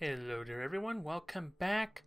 Hello there everyone, welcome back.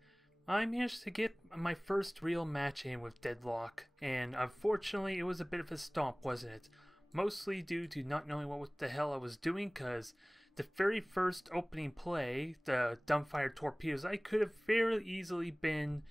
I managed to get my first real match in with Deadlock, and unfortunately it was a bit of a stomp, wasn't it? Mostly due to not knowing what the hell I was doing, because the very first opening play, the dumbfire torpedoes, I could have very easily been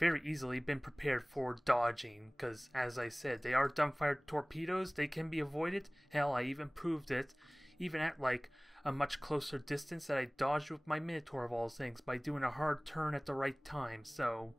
very easily been prepared for dodging, because as I said, they are dumbfire torpedoes, they can be avoided. Hell, I even proved it, even at like a much closer distance that I dodged with my Minotaur of all things by doing a hard turn at the right time. So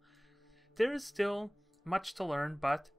there is still much to learn, but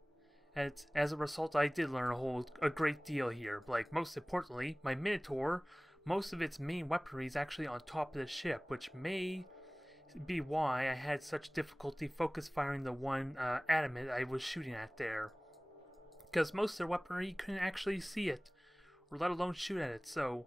as, as a result, I did learn a whole a great deal here. Like most importantly, my Minotaur, most of its main weaponry is actually on top of the ship, which may be why I had such difficulty focus firing the one uh, adamant I was shooting at there. Because most of their weaponry couldn't actually see it, or let alone shoot at it. So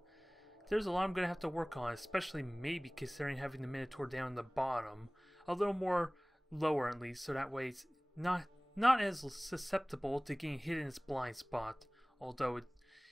there's a lot I'm going to have to work on, especially maybe considering having the Minotaur down the bottom. A little more lower at least, so that way it's not not as susceptible to getting hit in its blind spot. Although it,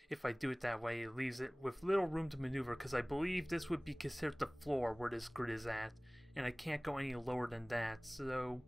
if I do it that way, it leaves it with little room to maneuver because I believe this would be considered the floor where this grid is at. And I can't go any lower than that, so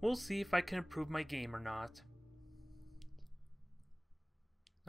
we'll see if I can improve my game or not.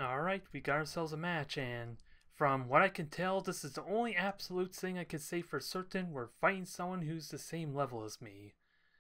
Alright, we got ourselves a match and from what I can tell, this is the only absolute thing I can say for certain we're fighting someone who's the same level as me.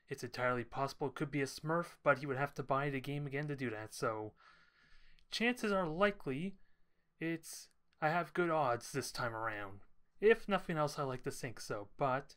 It's entirely possible it could be a smurf, but he would have to buy the game again to do that, so chances are likely it's I have good odds this time around. If nothing else, I like to think so, but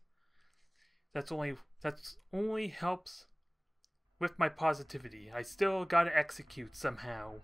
that's only that's only helps with my positivity. I still gotta execute somehow.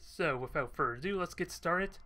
So without further ado, let's get started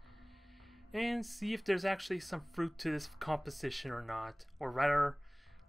and see if there's actually some fruit to this composition or not. Or rather,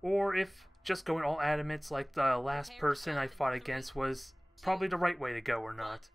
or if just going all adamants like the last person I fought against was probably the right way to go or not.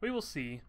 We will see.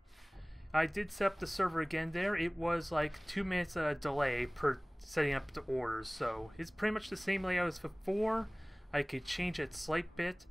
I did set up the server again there. It was like two minutes uh, delay per setting up the orders, so it's pretty much the same layout as before. I could change it slight bit,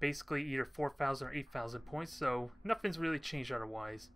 basically either 4,000 or 8,000 points, so nothing's really changed otherwise.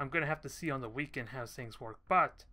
I'm going to have to see on the weekend how things work. But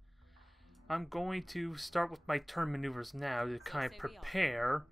I'm going to start with my turn maneuvers now to kind of prepare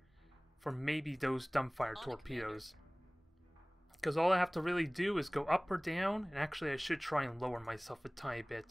for maybe those dumbfire torpedoes. Because all I have to really do is go up or down, and actually I should try and lower myself a tiny bit.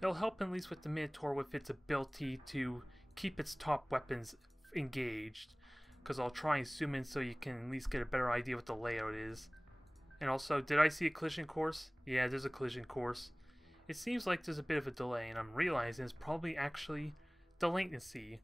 It'll help at least with the Minotaur with its ability to keep its top weapons engaged. Because I'll try and zoom in so you can at least get a better idea what the layout is. And also, did I see a collision course? Yeah, there's a collision course. It seems like there's a bit of a delay, and I'm realizing it's probably actually the latency.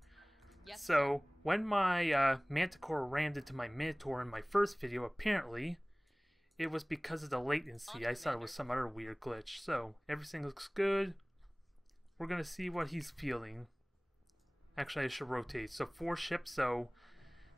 Yes. So, when my uh, Manticore rammed into my Minotaur in my first video, apparently, it was because of the latency. I thought it was some other weird glitch. So, everything looks good. We're going to see what he's feeling. Actually, I should rotate. So, four ships, so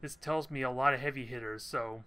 this tells me a lot of heavy hitters, so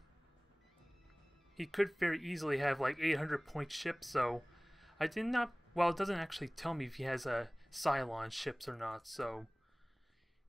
he could very easily have like 800 point ships, so I did not, well, it doesn't actually tell me if he has a Cylon ships or not, so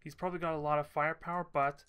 he's probably got a lot of firepower, but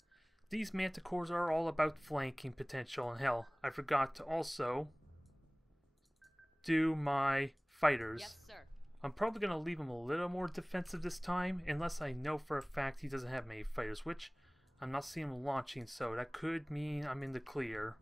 these Manticores are all about flanking potential, and hell, I forgot to also do my fighters. Yes, sir. I'm probably going to leave him a little more defensive this time, unless I know for a fact he doesn't have many fighters, which I'm not seeing him launching, so that could mean I'm in the clear.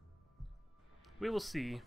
We will see.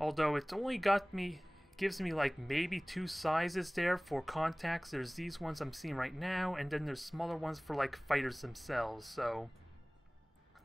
Although it's only got me, gives me like maybe two sizes there for contacts. There's these ones I'm seeing right now, and then there's smaller ones for like fighters themselves. So,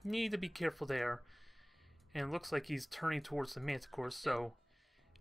need to be careful there. And looks like he's turning towards the Manticore, so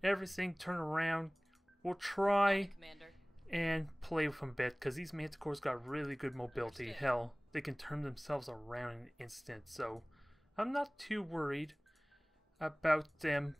everything turn around. We'll try and play with him a bit, because these Manticores got really good mobility. Hell, they can turn themselves around in an instant, so I'm not too worried about them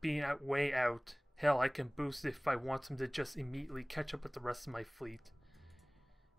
being way out. Hell, I can boost if I want them to just immediately catch up with the rest of my fleet.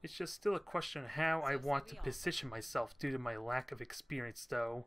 It's just still a question of how I want to position myself due to my lack of experience though.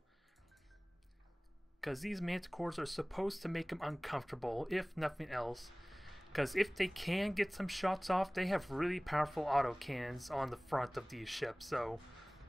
Because these manticores are supposed to make them uncomfortable, if nothing else. Because if they can get some shots off, they have really powerful autocannons on the front of these ships, so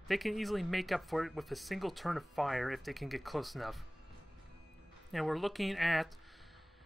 they can easily make up for it with a single turn of fire if they can get close enough. And we're looking at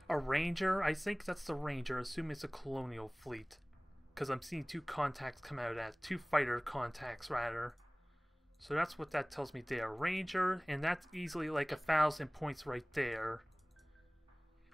a Ranger. I think that's the Ranger. Assume it's a colonial fleet. because I'm seeing two contacts come out as two fighter contacts rather. So that's what that tells me they are Ranger, and that's easily like a thousand points right there.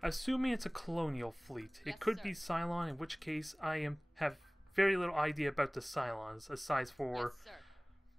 Assuming it's a colonial fleet. Yes, it could sir. be Cylon, in which case I am have very little idea about the Cylons, aside for Yes,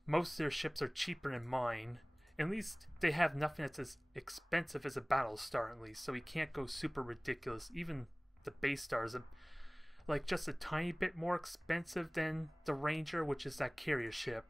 most of their ships are cheaper than mine. At least they have nothing that's as expensive as a battle star, at least, so we can't go super ridiculous. Even the base star is a, like just a tiny bit more expensive than the Ranger, which is that carrier ship.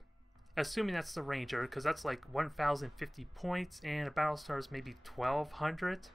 Assuming that's the Ranger, because that's like 1,050 points, and a battle star is maybe 1,200.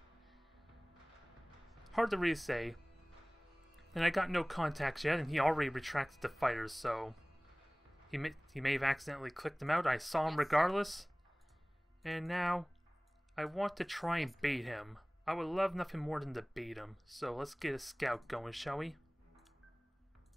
Hard to really say. And I got no contacts yet, and he already retracted the fighters, so he may, he may have accidentally clicked them out. I saw him regardless. And now, I want to try and bait him. I would love nothing more than to bait him. So let's get a scout going, shall we?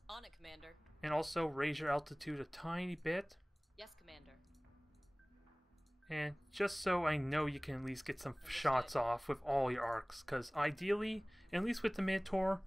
On it, Commander. And also raise your altitude a tiny bit. Yes, Commander. And just so I know you can at least get some Understood. shots off with all your arcs. Because ideally, at least with the Minotaur,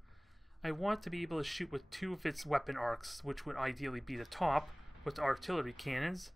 I want to be able to shoot with two of its weapon arcs, which would ideally be the top with the artillery cannons,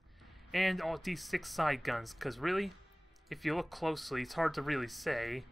and all these six side guns. Because really, if you look closely, it's hard to really say,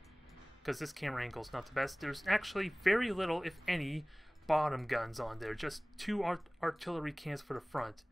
because this camera angle is not the best. There's actually very little, if any, bottom guns on there. Just two art- artillery cannons for the front.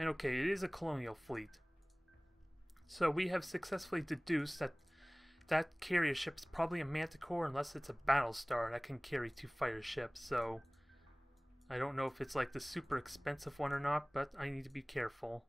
And okay, it is a colonial fleet. So we have successfully deduced that that carrier ship is probably a Manticore unless it's a battle star that can carry two fighter ships. So I don't know if it's like the super expensive one or not, but I need to be careful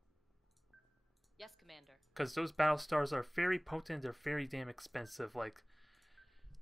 Yes, Commander. because those battle stars are very potent. They're very damn expensive. Like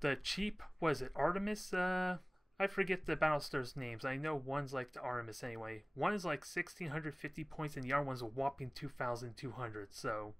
the cheap was it Artemis? Uh, I forget the battle stars names. I know one's like the Artemis anyway. One is like sixteen hundred fifty points, and the other one's a whopping two thousand two hundred. So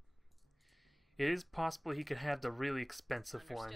it is possible he could have the really expensive one.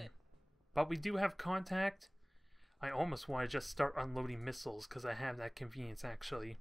But we do have contact. I almost want to just start unloading missiles because I have that convenience actually.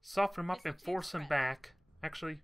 Soften them up and force them back. Actually,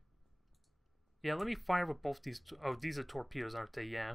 yeah, let me fire with both these. Oh, these are torpedoes, aren't they? Yeah.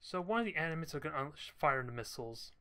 So one of the adamants are going to fire the missiles.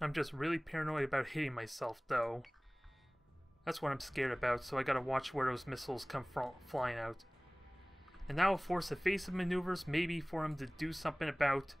I'm just really paranoid about hitting myself, though. That's what I'm scared about, so I gotta watch where those missiles come flying out. And that will force evasive maneuvers, maybe for him to do something about,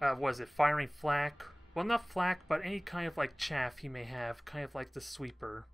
uh, was it firing flak? Well, not flak, but any kind of like chaff he may have, kind of like the sweeper.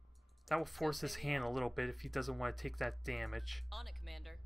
That will force his hand a little bit if he doesn't want to take that damage. On it, Commander.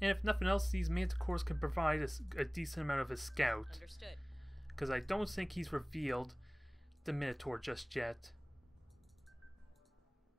And if nothing else, these manticores can provide a decent amount of a scout. Understood. Because I don't think he's revealed the Minotaur just yet.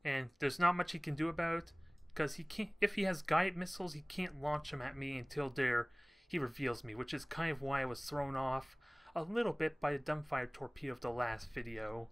And there's not much he can do about it. Because he can't, if he has guided missiles, he can't launch them at me until there he reveals me, which is kind of why I was thrown off a little bit by the dumbfire torpedo of the last video.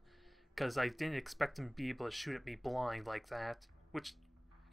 Because I didn't expect him to be able to shoot at me blind like that. Which,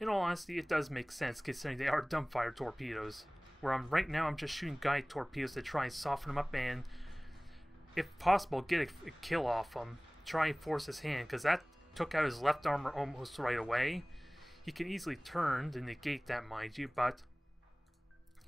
in all honesty, it does make sense considering they are dumbfire torpedoes. Where I'm right now, I'm just shooting guide torpedoes to try and soften them up and if possible, get a, a kill off him. Try and force his hand, because that took out his left armor almost right away. He can easily turn to negate that, mind you, but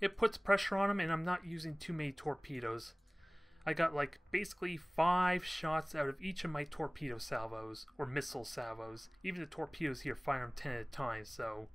it puts pressure on him, and I'm not using too many torpedoes. I got like basically five shots out of each of my torpedo salvos, or missile salvos. Even the torpedoes here fire them 10 at a time, so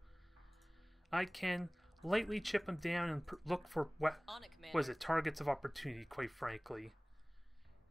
I can lightly chip them down and look for what On it, Commander. was it targets of opportunity, quite frankly.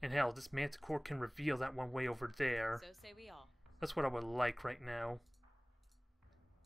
And hell, this Manticore can reveal that one way over there. So say we all. That's what I would like right now.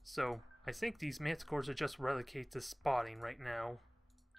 So, I think these Manticores are just relegated to spotting right now.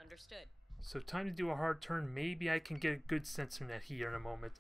Understood. So time to do a hard turn. Maybe I can get a good sensor net here in a moment.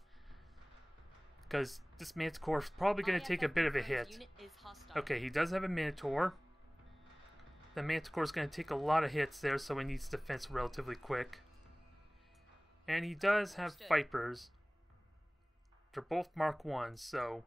Because this Manticore is probably going to take a bit of a hit. Unit is hostile. Okay, he does have a Minotaur. The Manticore is going to take a lot of hits there, so he needs defense relatively quick. And he does have Understood. Vipers. They're both Mark 1s, so...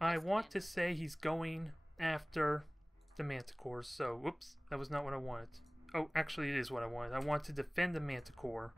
I want to say he's going after the Manticores, so... Whoops, that was not what I wanted. Oh, actually it is what I wanted. I want to defend the Manticore.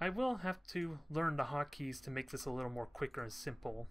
I will have to learn the hotkeys to make this a little more quicker and simple.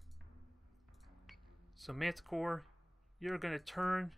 So Manticore, you're going to turn.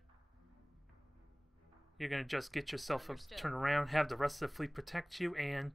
You're going to just get yourself a turn around, have the rest of the fleet protect you, and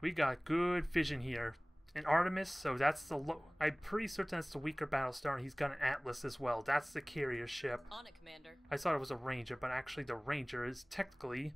we got good vision here. An Artemis, so that's the low. I'm pretty certain that's the weaker Battlestar, and he's got an Atlas as well. That's the carrier ship. On it, Commander. I thought it was a Ranger, but actually the Ranger is technically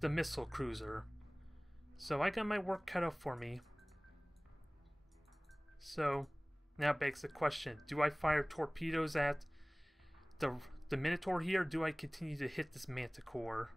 the missile cruiser. So I got my work cut out for me. So now begs the question: Do I fire torpedoes at the the Minotaur here? Or do I continue to hit this Manticore?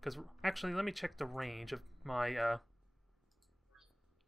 Because actually, let me check the range of my uh,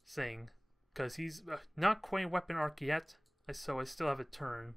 thing. Because he's uh, not quite a weapon arc yet, so I still have a turn.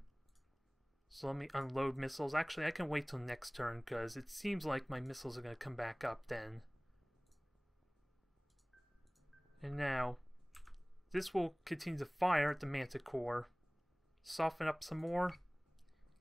So let me unload missiles. Actually, I can wait till next turn because it seems like my missiles are going to come back up then. And now, this will continue to fire at the Manticore. Soften up some more.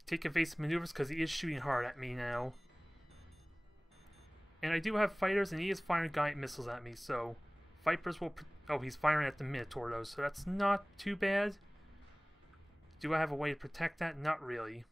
Take evasive maneuvers because he is shooting hard at me now. And I do have fighters and he is firing giant missiles at me, so Vipers will... Oh, he's firing at the Minotaur though, so that's not too bad. Do I have a way to protect that? Not really.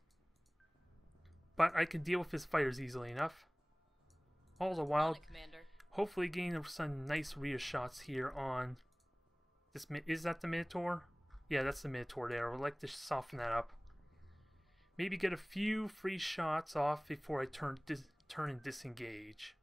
But I can deal with his fighters easily enough. All the while, it, Commander. hopefully getting some nice rear shots here on this. Is that the Minotaur? Yeah, that's the Minotaur there. I would like to soften that up. Maybe get a few free shots off before I turn turn and disengage.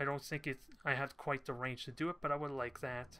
I don't think it's I have quite the range to do it, but I would like that.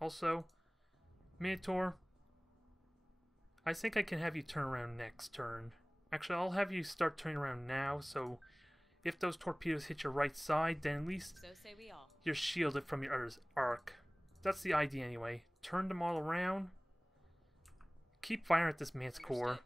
Also, Minotaur, I think I can have you turn around next turn. Actually, I'll have you start turning around now, so if those torpedoes hit your right side, then at least So say we all. you're shielded from your other's arc. That's the idea anyway. Turn them all around. Keep firing at this Manticore.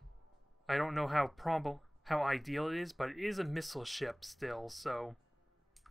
I don't know how prob how ideal it is, but it is a missile ship still, so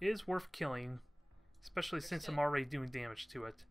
is worth killing, especially since I'm already doing damage to it.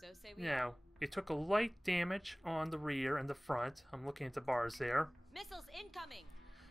So say we. Now, it took a light damage on the rear and the front. I'm looking at the bars there. Missiles incoming.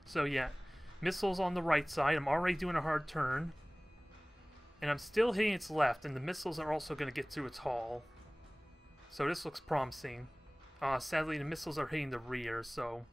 So yeah, missiles on the right side. I'm already doing a hard turn. And I'm still hitting its left, and the missiles are also going to get through its hull. So this looks promising. Uh, sadly, the missiles are hitting the rear, so...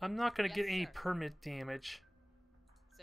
I'm not going to Yes, get any sir. permanent damage,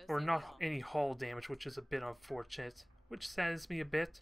So or not any hull damage, which is a bit unfortunate. Which saddens me a bit.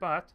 But,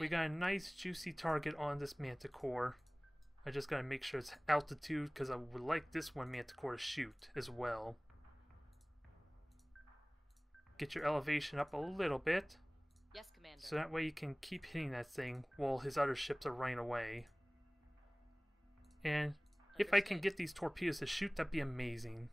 we got a nice juicy target on this Manticore. I just gotta make sure it's altitude because I would like this one Manticore to shoot as well. Get your elevation up a little bit Yes, Commander. so that way you can keep hitting that thing while his other ships are running away. And if I can get these torpedoes to shoot, that'd be amazing.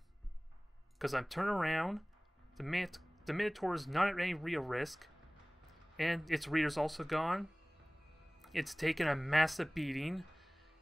Because I'm turning around, the, Mant- the Minotaur is not at any real risk, and its rear's also gone. It's taken a massive beating.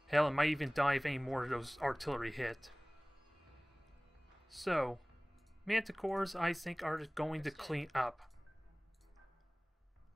Hell, it might even die if any more of those artillery hit. So, Manticores, I think, are going to clean up.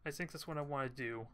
I think that's what I want to do.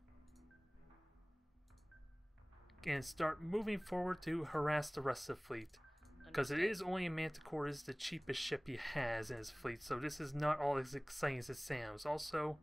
And start moving forward to harass the rest of the fleet. Because it is only a Manticore is the cheapest ship he has in his fleet, so this is not all as exciting as it sounds. Also,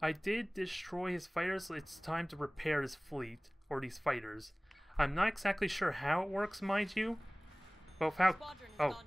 I did destroy his fighters, so it's time to repair his fleet, or these fighters. I'm not exactly sure how it works, mind you. Both how... Oh,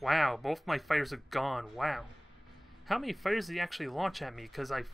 wow, both my fighters are gone, wow. How many fighters did he actually launch at me? Because I...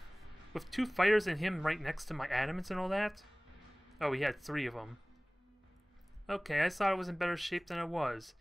With two fighters and him right next to my adamants and all that? Oh, he had three of them. Okay, I thought I was in better shape than I was.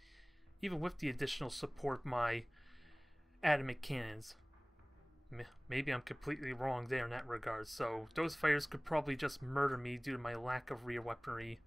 Even with the additional support my adamant cannons. Maybe I'm completely wrong there in that regard, so those fighters could probably just murder me due to my lack of rear weaponry.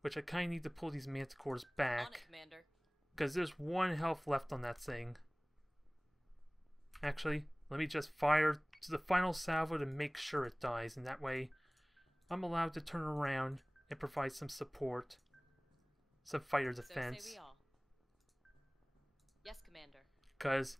Which I kinda need to pull these manticores On back. it, Commander. Because there's one health left on that thing. Actually, let me just fire to the final salvo to make sure it dies, and that way I'm allowed to turn around and provide some support. Some fighter defense. all. Yes, Commander. Because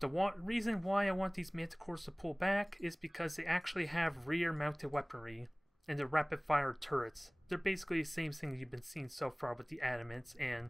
the reason why I want these manticores to pull back is because they actually have rear mounted weaponry and they're rapid fire turrets. They're basically the same thing you've been seeing so far with the adamants and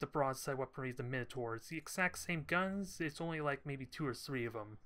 the broadside weaponry of the Minotaur. It's the exact same guns, it's only like maybe two or three of them,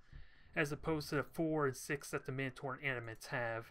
as opposed to the four and six that the Minotaur and adamants have.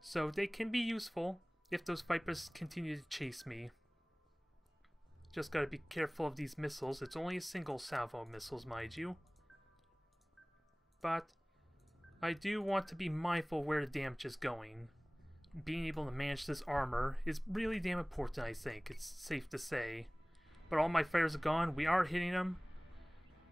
So they can be useful if those Vipers continue to chase me. Just gotta be careful of these missiles. It's only a single salvo of missiles, mind you. But I do want to be mindful where the damage is going. Being able to manage this armor is really damn important, I think. It's safe to say. But all my fires are gone. We are hitting them.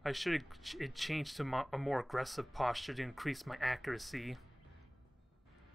I should have changed to a more aggressive posture to increase my accuracy.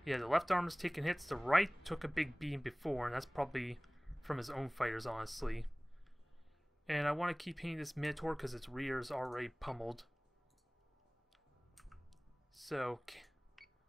Yeah, the left arm is taking hits. The right took a big beam before, and that's probably from his own fighters, honestly. And I want to keep hitting this Minotaur because its rear is already pummeled. So,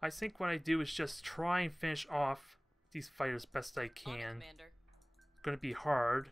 I think what I do is just try and finish off these fighters best I can. It's going to be hard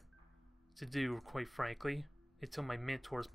to do, quite frankly, until my Minotaurs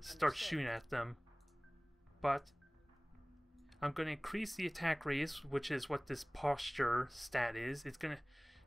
start shooting at them. But I'm going to increase the attack radius, which is what this posture stat is. It's going to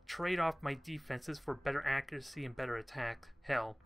trade off my defenses for better accuracy and better attack. Hell,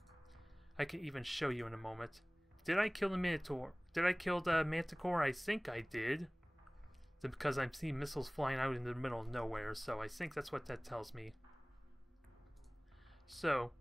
I can even show you in a moment. Did I kill the Minotaur? Did I kill the Manticore? I think I did. Because I'm seeing missiles flying out in the middle of nowhere, so I think that's what that tells me. So.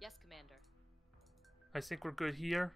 Yes, Commander. I think we're good here.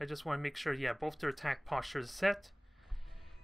I just want to make sure, yeah, both their attack postures set.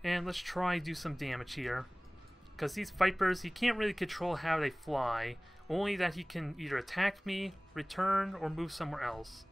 And let's try do some damage here. Because these Vipers, he can't really control how they fly. Only that he can either attack me, return, or move somewhere else.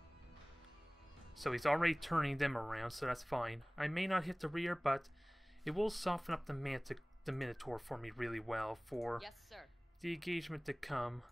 So he's already turning them around, so that's fine. I may not hit the rear, but it will soften up the, Mantic, the Minotaur for me really well for yes, the engagement to come.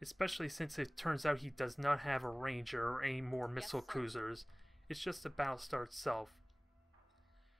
Especially since it turns out he does not have a Ranger or any more missile cruisers. It's just the Battlestar itself.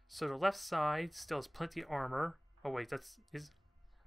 So the left side still has plenty of armor. Oh wait, that's is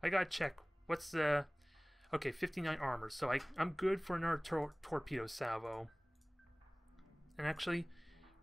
I gotta check. What's the okay? 59 armor. So I I'm good for another tor torpedo salvo. And actually,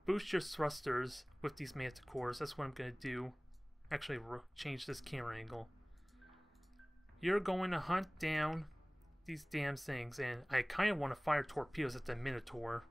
boost your thrusters with these manticores. That's what I'm gonna do. Actually, change this camera angle. You're going to hunt down these damn things, and I kind of want to fire torpedoes at the Minotaur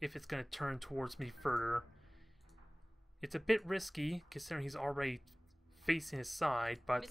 if it's going to turn towards me further. It's a bit risky, considering he's already facing his side, but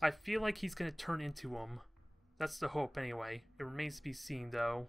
I feel like he's going to turn into him. That's the hope, anyway. It remains to be seen, though.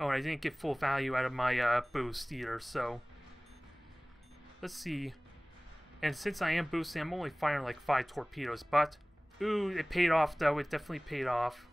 Oh, and I didn't get full value out of my uh, boost either, so... Let's see. And since I am boosting, I'm only firing like 5 torpedoes, but... Ooh, it paid off, though. It definitely paid off.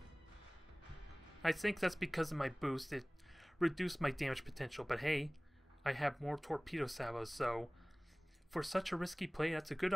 I think that's because of my boost. It reduced my damage potential, but hey, I have more torpedo salvos, so for such a risky play, that's a good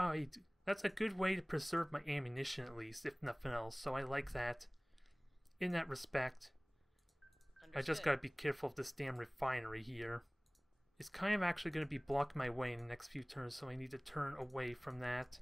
that's a good way to preserve my ammunition at least, if nothing else. So I like that. In that respect, Understood. I just gotta be careful of this damn refinery here. It's kind of actually going to be blocking my way in the next few turns, so I need to turn away from that.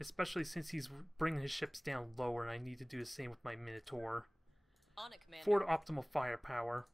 Especially since he's bringing his ships down lower, and I need to do the same with my Minotaur. On it, Commander. For optimal firepower.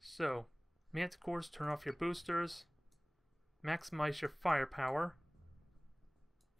So, Manticores, turn off your boosters, maximize your firepower,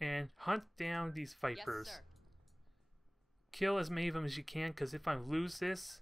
and hunt down these Vipers. Yes, Kill as many of them as you can, because if I lose this,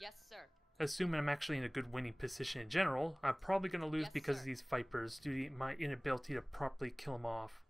yes, sir. assuming I'm actually in a good winning position in general, I'm probably going to lose yes, because sir. of these Vipers due to my inability to properly kill them off.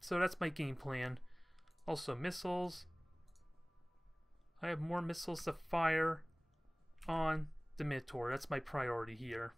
So that's my game plan. Also, missiles. I have more missiles to fire on the Minotaur. That's my priority here.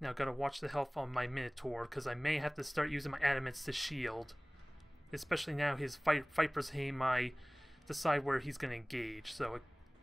Now, gotta watch the health on my Minotaur, because I may have to start using my Adamants to shield. Especially now his fight, Viper's Aim, I decide where he's gonna engage. So,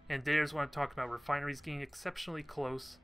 And there's what I'm talking about. Refineries getting exceptionally close.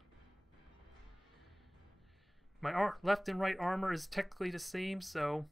My left and right armor is technically the same, so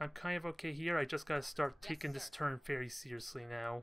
I'm kind of okay here. I just gotta start taking this turn very seriously now.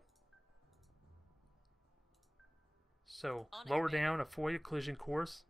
So, lower down, a collision course.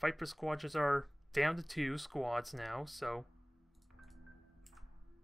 Viper squadrons are down to two squads now, so...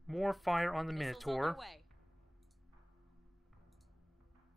More fire on the Minotaur.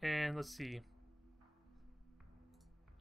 And let's see.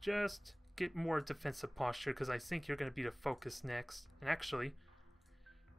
Just get more defensive posture, because I think you're going to be the focus next. And actually,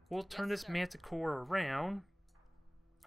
we'll turn Yes, this sir. Manticore around,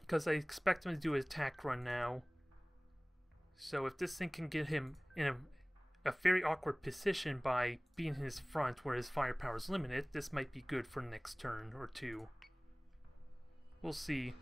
because I expect him to do an attack run now. So if this thing can get him in a, a very awkward position by being in his front where his firepower is limited, this might be good for next turn or two. We'll see.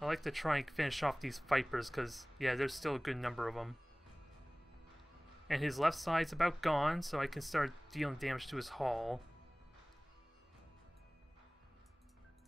I like to try and finish off these Vipers because, yeah, there's still a good number of them. And his left side's about gone, so I can start dealing damage to his hull.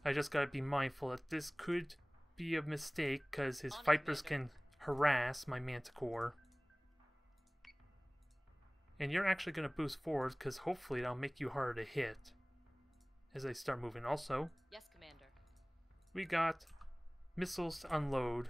I just gotta be mindful that this could be a mistake because his Vipers can harass my Manticore. And you're actually gonna boost forward because hopefully that'll make you harder to hit as I start moving. Also, Yes, Commander. we got missiles to unload.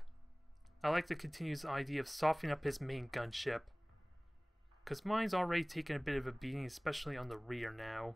I like to continue the idea of softening up his main gunship. Because mine's already taken a bit of a beating, especially on the rear now.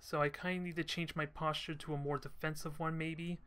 So I kind of need to change my posture to a more defensive one, maybe.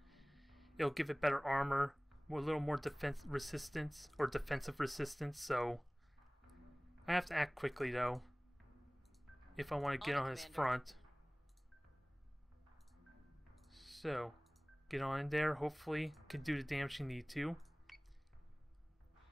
It'll give it better armor, a little more defense resistance, or defensive resistance, so... I have to act quickly, though. If I want to get On on his front. So, get on in there. Hopefully, can do the damage you need to.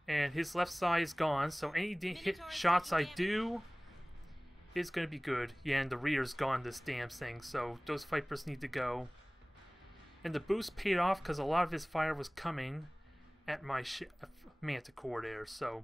And his left side is gone, so any hit shots I do is going to be good. Yeah, and the rear's gone this damn thing, so those Vipers need to go. And the boost paid off because a lot of his fire was coming at my Manticore there, so.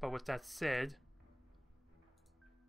But with that said,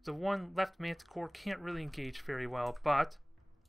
the one left Manticore can't really engage very well, but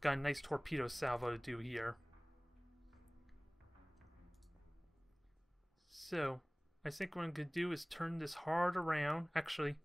got a nice torpedo salvo to do here. So, I think what I'm going to do is turn this hard around. Actually,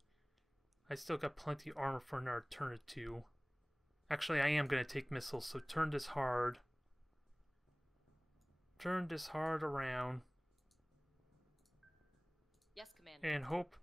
I still got plenty of armor for another turn or two. Actually, I am going to take missiles, so turn this hard. Turn this hard around Yes, Commander. and hope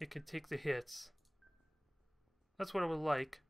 it can take the hits. That's what I would like.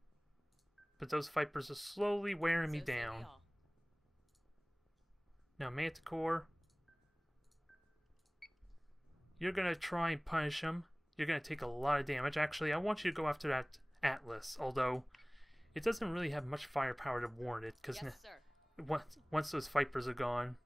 But those Vipers are slowly wearing me So we down. Now, Manticore, you're going to try and punish him. You're going to take a lot of damage. Actually, I want you to go after that Atlas, although it doesn't really have much firepower to warrant it, because Yes, once, once those Vipers are gone.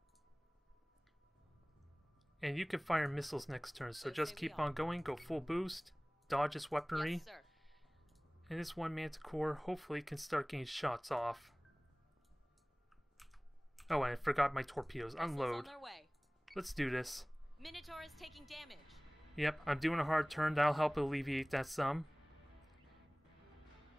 And you can fire missiles next turn, so So just keep on going, go full boost, dodge his weaponry, Yes, and this one Manticore hopefully can start getting shots off. Oh, and I forgot my torpedoes. Missiles Unload. On their way. Let's do this. Minotaur is taking damage. Yep, I'm doing a hard turn. That'll help alleviate that some.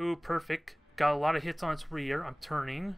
Ooh, perfect. Got a lot of hits on its rear. I'm turning.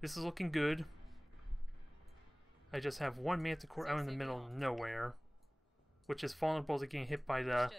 This is looking good. I just have one Manticore out in the middle of nowhere, which is vulnerable to getting hit by the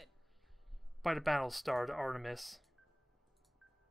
by the battle star, the Artemis.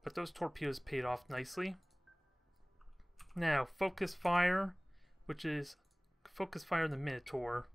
But those torpedoes paid off nicely. Now, focus fire, which is focus fire on the Minotaur.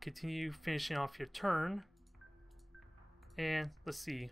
Continue finishing off your turn. And let's see.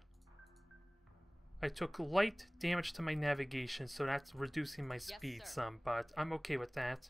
I took light damage to my navigation, so that's reducing my speed sir. some, but I'm okay with that.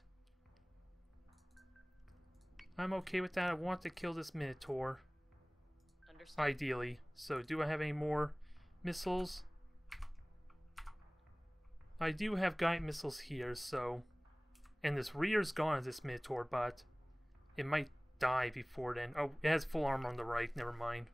I'm okay with that. I want to kill this Minotaur Understood. ideally. So do I have any more missiles? I do have guide missiles here, so and this rear's gone of this Minotaur, but it might die before then. Oh, it has full armor on the right, never mind.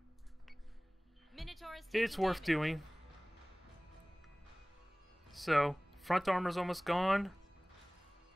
Minotaur is It's worth damage. doing. So, front armor's almost gone.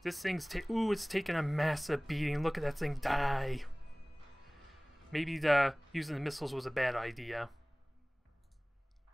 This thing's ta- ooh, it's taking a massive beating. Look at that thing die. Maybe the using the missiles was a bad idea.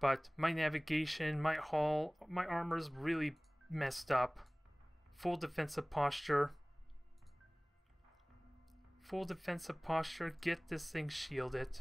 But my navigation, my hull, my armor's really messed up. Full defensive posture. Full defensive posture. Get this thing shielded.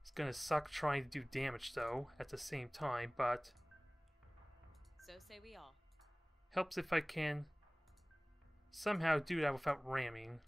It's gonna suck trying to do damage though at the same time, but So say we all. helps if I can somehow do that without ramming.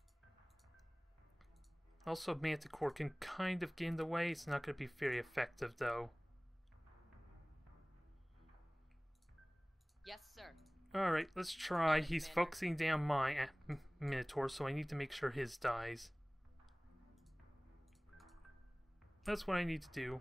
Also, Manticore can kind of get in the way. It's not going to be very effective though. Yes, sir. Alright, let's try. He's focusing down my uh, Minotaur, so I need to make sure his dies. That's what I need to do.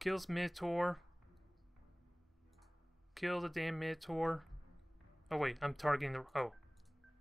Kills Minotaur. Kill the damn Minotaur. Oh wait, I'm targeting the... Oh.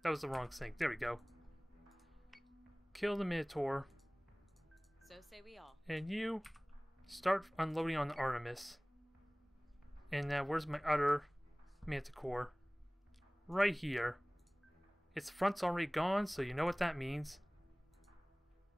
That was the wrong thing. There we go. Kill the Minotaur. So say we all. And you start unloading on the Artemis. And now, where's my other Manticore? Right here. Its front's already gone, so you know what that means.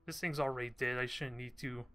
This thing's already dead. I shouldn't need to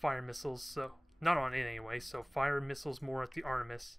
fire missiles, so... Not on it anyway, so fire missiles more at the Artemis.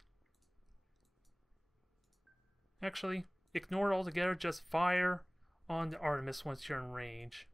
Actually, ignore it altogether. Just fire on the Artemis once you're in range.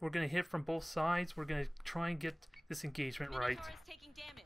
We're going to hit from both sides. We're going to try and get this engagement right. Minotaur is taking damage.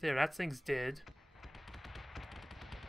There, that thing's dead.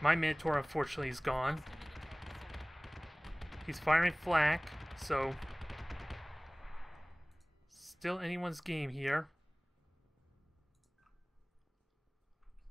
My Minotaur, unfortunately, is gone. Lost a Minotaur. He's firing flak, so... Still anyone's game here.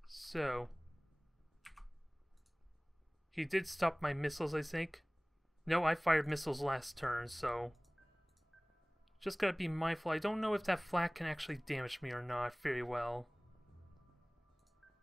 So... He did stop my missiles, I think. No, I fired missiles last turn, so... Just gotta be mindful. I don't know if that flak can actually damage me or not very well.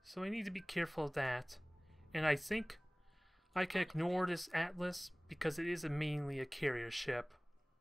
So I need to be careful of that. And I think I can ignore this Atlas because it is a mainly a carrier ship.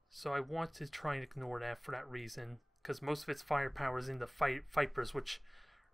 So I want to try and ignore that for that reason. Because most of its firepower is in the fight Vipers, which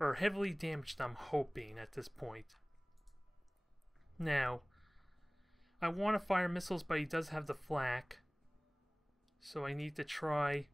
are heavily damaged, I'm hoping, at this point. Now, I want to fire missiles, but he does have the flak. So I need to try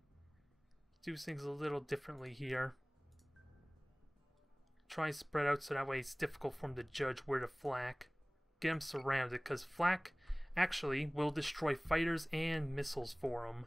do things a little differently here. Try spread out so that way it's difficult for him to judge where to flak. Get him surrounded, because flak actually will destroy fighters and missiles for him.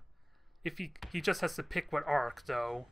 If he he just has to pick what arc though.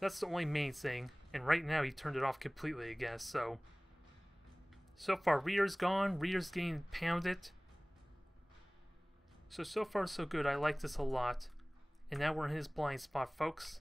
That's the only main thing. And right now he turned it off completely, I guess, so so far reader's gone, reader's getting pounded. So so far so good. I like this a lot. And now we're in his blind spot, folks.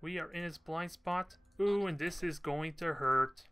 We are in his blind spot. Ooh, and this is going to hurt.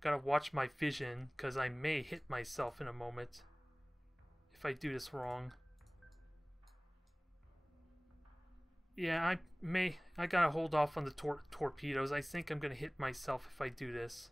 Gotta watch my vision, because I may hit myself in a moment. If I do this wrong. Yeah, I may... I gotta hold off on the tor torpedoes. I think I'm gonna hit myself if I do this.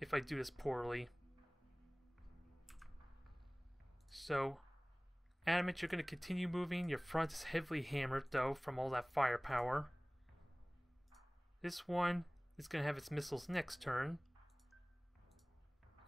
If I do this poorly. So, Adamant, you're going to continue moving. Your front is heavily hammered, though, from all that firepower. This one is going to have its missiles next turn.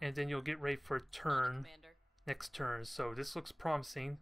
And then you'll get ready for a turn Commander. next turn. So this looks promising.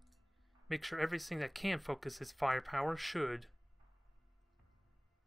Make sure everything that can focus its firepower should.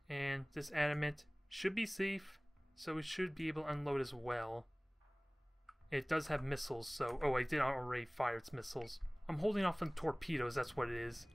And this adamant should be safe, so it should be able to unload as well. It does have missiles, so... Oh, I did already fire its missiles. I'm holding off on torpedoes, that's what it is.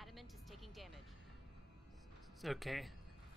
Adamant is taking damage. Okay.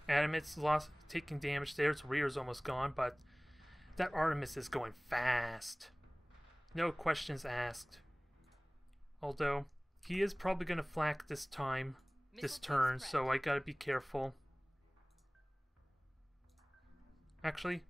Adamant's lost, taking damage there. Its rear is almost gone, but that Artemis is going fast. No questions asked. Although, he is probably going to flak this time, this turn, so I gotta be careful. Actually,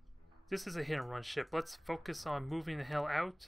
this is a hit and run ship. Let's focus on moving the hell out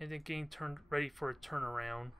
and then getting turned ready for a turnaround.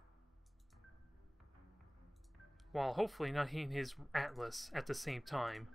While hopefully not hitting his Atlas at the same time.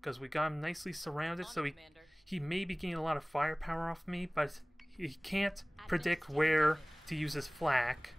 Because we got him nicely surrounded, On so he, Commander. he may be getting a lot of firepower off me, but he can't predict where to use his flak.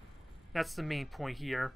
That's the main point here.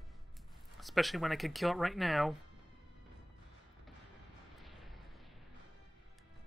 Especially when I can kill it right now.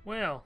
Well,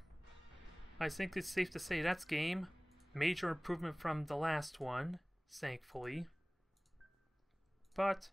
I think it's safe to say that's game. Major improvement from the last one, thankfully. But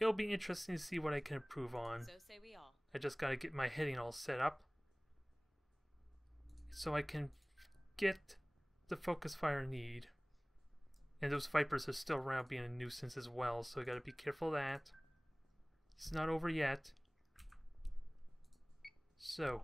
it'll be interesting to see what I can improve on. So say we all. I just gotta get my heading all set up so I can get the focus fire I need. And those vipers are still around being a nuisance as well, so I gotta be careful of that. It's not over yet. So,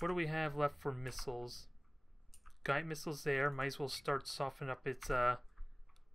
what do we have left for missiles? Guide missiles there. Might as well start softening up its uh,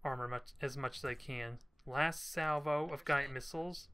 armor much, as much as I can. Last salvo of guide missiles.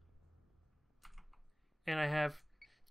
And I have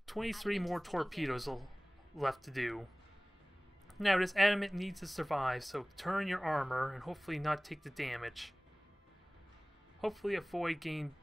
23 more torpedoes left to do. Now, this adamant needs to survive, so turn your armor and hopefully not take the damage. Hopefully avoid getting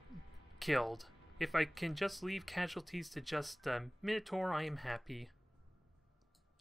killed. If I can just leave casualties to just uh, Minotaur, I am happy.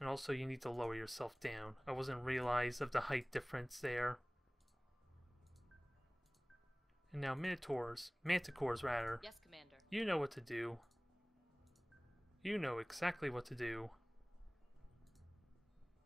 And also, you need to lower yourself down. I wasn't realize of the height difference there. And now Minotaurs, Manticores rather. Yes, Commander. You know what to do. You know exactly what to do.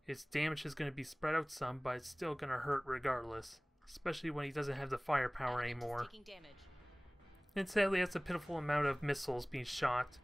Its damage is going to be spread out some, but it's still going to hurt regardless. Especially when he doesn't have the firepower anymore. And sadly, that's a pitiful amount of missiles being shot.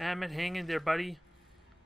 Adamant, hang in there, buddy.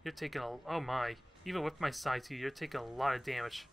You're taking a... Oh my. Even with my side to you, you're taking a lot of damage.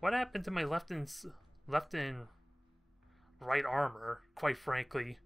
What happened to my left and... Left and... Right armor, quite frankly.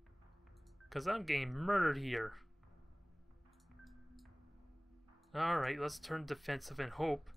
Because I'm getting murdered here. Alright, let's turn defensive and hope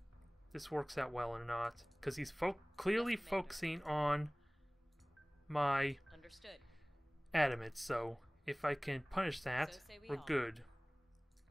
this works out well or not. Because he's fo clearly Commander. focusing on my Understood. adamant, so if I can punish that, So we we're all. good.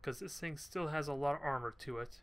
Because this thing still has a lot of armor to it.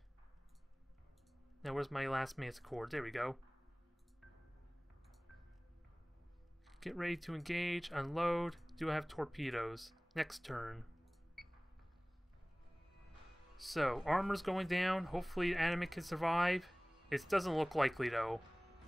Now, where's my last manticore? There we go. Get ready to engage, unload. Do I have torpedoes? Next turn. So, armor's going down. Hopefully, Adamant can survive. It doesn't look likely, though.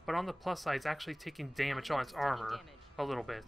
But on the plus side, it's actually taking damage on its armor. A little bit.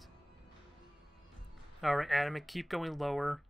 Alright, Adamant, keep going lower.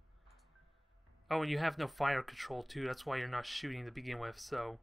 Oh, and you have no fire control, too. That's why you're not shooting to begin with, so...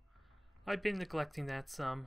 I've been neglecting that some.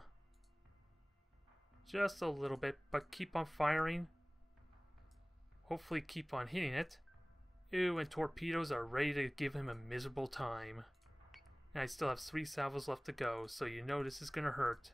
Just a little bit, but keep on firing. Hopefully keep on hitting it. Ooh, and torpedoes are ready to give him a miserable time. And I still have three salvos left to go, so you know this is gonna hurt.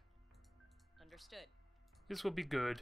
Understood. This will be good.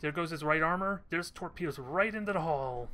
There goes his right armor. There's torpedoes right into the hull.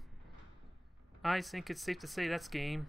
I think it's safe to say that's game.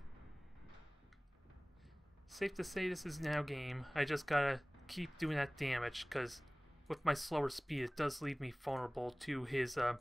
Safe to say this is now game. I just gotta keep doing that damage, because with my slower speed, it does leave me vulnerable to his uh,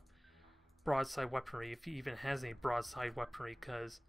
broadside weaponry, if he even has any broadside weaponry, because,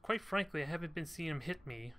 quite frankly, I haven't been seeing him hit me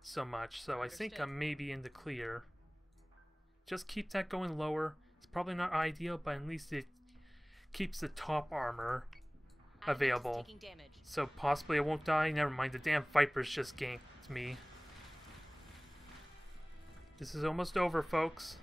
so much, so I think I'm maybe in the clear. Just keep that going lower. It's probably not ideal, but at least it keeps the top armor available. So possibly I won't die. Never mind, the damn Vipers just ganked me. This is almost over, folks.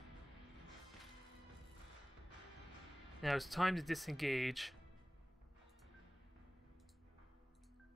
Now it's time to disengage.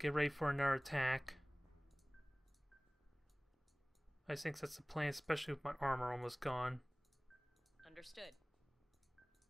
Get ready for another attack. I think that's the plan, especially with my armor almost gone. Understood.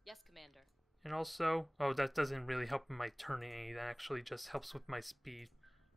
Yes, Commander. And also, oh, that doesn't really help in my turning any. That actually just helps with my speed.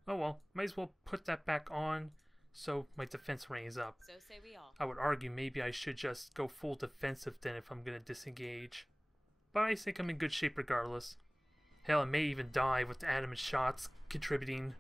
Oh well, might as well put that back on so my defense rating is up. So say we all. I would argue maybe I should just go full defensive then if I'm gonna disengage. But I think I'm in good shape regardless. Hell, I may even die with the adamant shots contributing.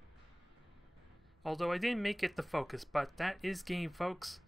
Although I didn't make it the focus, but that is game, folks.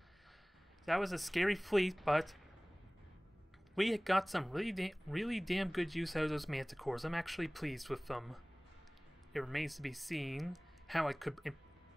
That was a scary fleet, but we got some really, da- really damn good use out of those manticores. I'm actually pleased with them. It remains to be seen how I could im-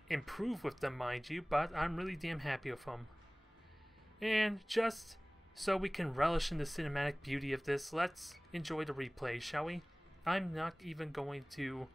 improve with them, mind you, but I'm really damn happy with them. And just so we can relish in the cinematic beauty of this, let's enjoy the replay, shall we? I'm not even going to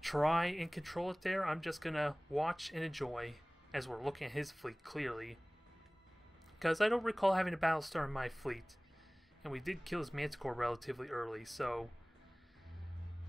try and control it there. I'm just gonna watch and enjoy as we're looking at his fleet clearly. Because I don't recall having a Battlestar in my fleet. And we did kill his Manticore relatively early, so...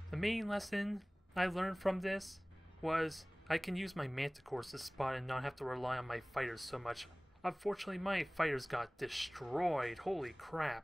The main lesson I learned from this was I can use my Manticores to spot and not have to rely on my fighters so much. Unfortunately, my fighters got destroyed. Holy crap.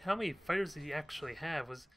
How many fighters did he actually have? Was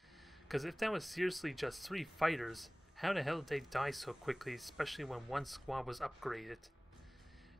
Because if that was seriously just three fighters, how the hell did they die so quickly, especially when one squad was upgraded?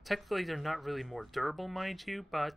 Technically, they're not really more durable, mind you, but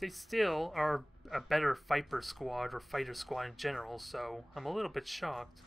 they still are a better Viper squad or fighter squad in general, so I'm a little bit shocked.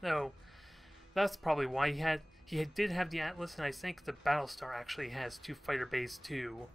No, that's probably why he had he did have the Atlas, and I think the Battlestar actually has two fighter bays too.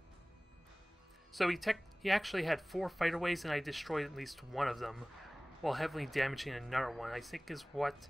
So he tech he actually had four fighter ways, and I destroyed at least one of them, while heavily damaging another one. I think is what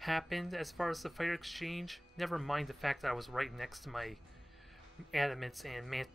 happened as far as the fire exchange. Never mind the fact that I was right next to my Adamants and Man-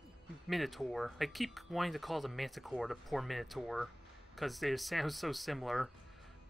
Minotaur. I keep wanting to call the Manticore the poor Minotaur, because they sound so similar.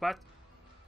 But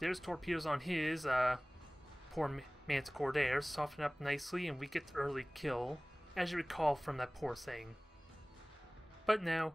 there's torpedoes on his uh, poor Ma- Manticore there, soften up nicely, and we get the early kill, as you recall from that poor thing. But now,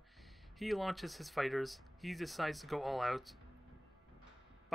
He launches his fighters. He decides to go all out.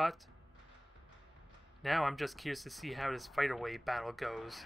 But now I'm just curious to see how this fighter wave battle goes.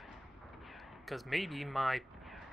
Because maybe my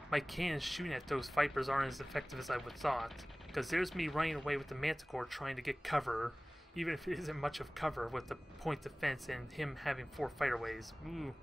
my cannons shooting at those Vipers aren't as effective as I would thought. Because there's me running away with the Manticore trying to get cover, even if it isn't much of cover with the point defense and him having four fighter waves. Ooh.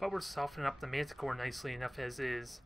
But we're softening up the Manticore nicely enough as is.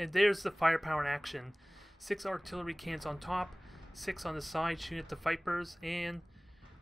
And there's the firepower in action. Six artillery cans on top, six on the side shooting at the Vipers, and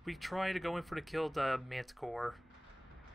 we try to go in for the kill the Manticore.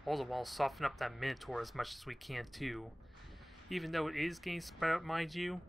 All the while soften up that Minotaur as much as we can too. Even though it is getting spread out, mind you,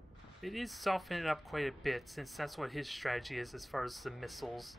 it is softening up quite a bit since that's what his strategy is as far as the missiles.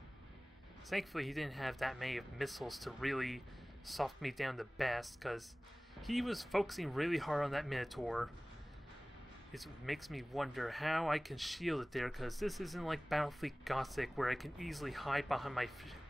Thankfully he didn't have that many missiles to really soften me down the best because he was focusing really hard on that Minotaur. It makes me wonder how I can shield it there because this isn't like Battlefleet Gothic where I can easily hide behind my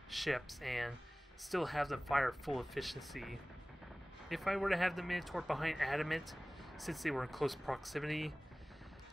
ships and still have them fire full efficiency. If I were to have the Minotaur behind Adamant, since they were in close proximity,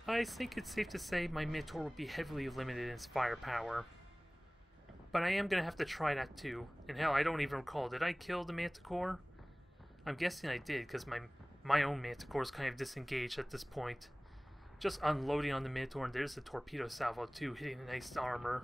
I think it's safe to say my Minotaur would be heavily limited in its firepower. But I am going to have to try that too. And hell, I don't even recall, did I kill the Manticore? I'm guessing I did, because my, my own Manticore is kind of disengaged at this point. Just unloading on the Minotaur, and there's the torpedo salvo too, hitting the nice armor.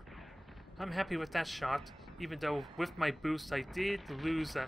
I'm happy with that shot, even though with my boost I did lose, uh,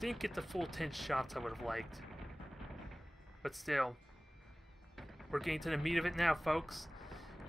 didn't get the full 10 shots I would have liked. But still, we're getting to the meat of it now, folks.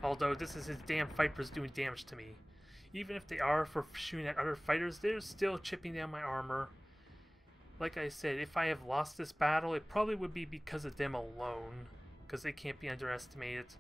Although this is his damn Vipers doing damage to me. Even if they are for shooting at other fighters, they're still chipping down my armor. Like I said, if I have lost this battle, it probably would be because of them alone. Because they can't be underestimated.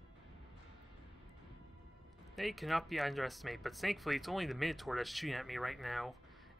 They cannot be underestimated, but thankfully it's only the Minotaur that's shooting at me right now.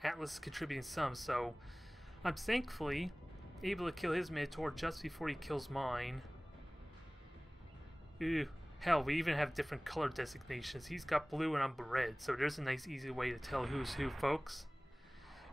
Atlas is contributing some, so I'm thankfully able to kill his Minotaur just before he kills mine. Ew. Hell, we even have different color designations. He's got blue and I'm red, so there's a nice easy way to tell who's who, folks.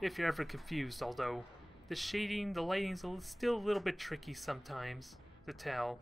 If you're ever confused, although the shading, the lighting's still a little bit tricky sometimes to tell.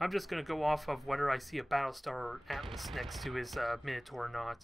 I'm just going to go off of whether I see a Battlestar or Atlas next to his uh, Minotaur or not.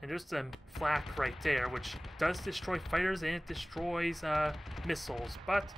And there's the flak right there, which does destroy fighters and it destroys uh, missiles, but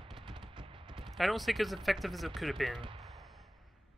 I don't think as effective as it could have been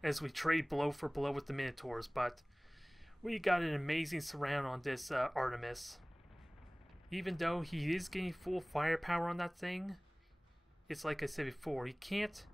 as we trade blow for blow with the Minotaurs, but we got an amazing surround on this uh, Artemis. Even though he is getting full firepower on that thing, it's like I said before, he can't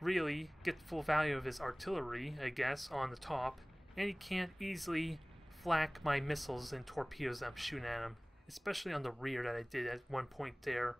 really get the full value of his artillery, I guess, on the top, and he can't easily flak my missiles and torpedoes I'm shooting at him, especially on the rear that I did at one point there.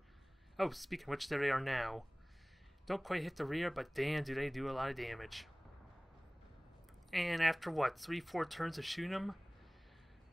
Oh, speaking of which, there they are now. Don't quite hit the rear, but damn, do they do a lot of damage. And after what, three, four turns of shooting him,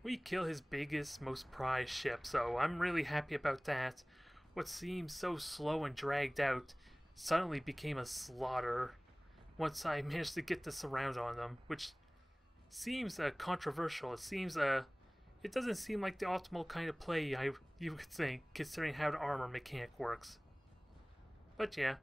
we kill his biggest, most prized ship, so I'm really happy about that. What seemed so slow and dragged out suddenly became a slaughter once I managed to get the surround on them, which seems uh, controversial. It seems uh, it doesn't seem like the optimal kind of play I you would think, considering how the armor mechanic works. But yeah,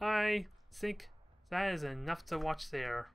I think that is enough to watch there.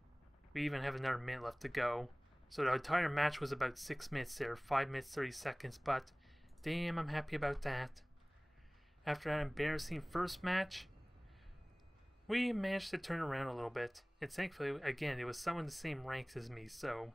We even have another minute left to go. So the entire match was about 6 minutes there, 5 minutes 30 seconds, but damn, I'm happy about that. After that embarrassing first match, we managed to turn around a little bit. And thankfully, again, it was someone the same ranks as me, so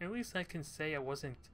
at least I can say I wasn't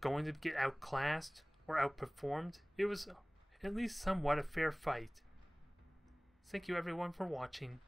going to get outclassed or outperformed. It was at least somewhat a fair fight. Thank you everyone for watching.